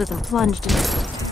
sure hope the world isn't plunged in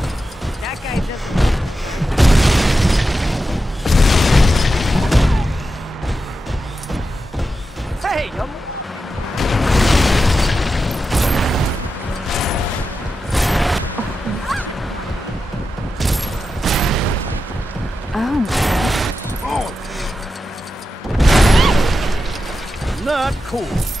Not cool.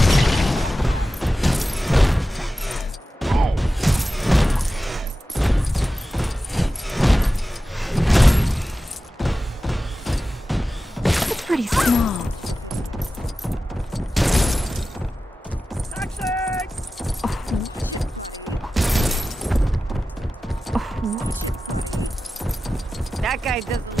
That guy doesn't.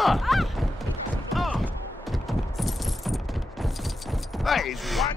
That is one.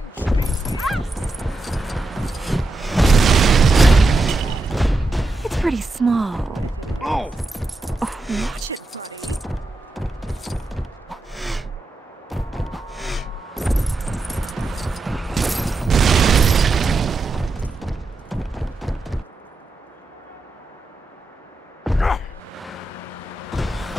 It's pretty small. Oh! oh watch it,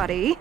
buddy.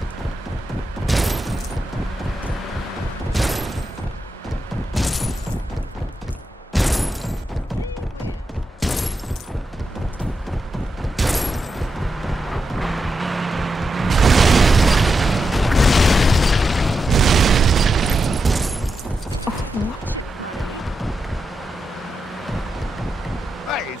Is.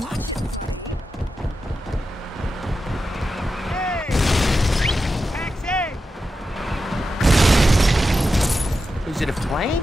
What? Is it a plane?